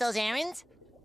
those errands?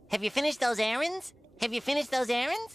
Have you finished those errands? Have you finished those errands?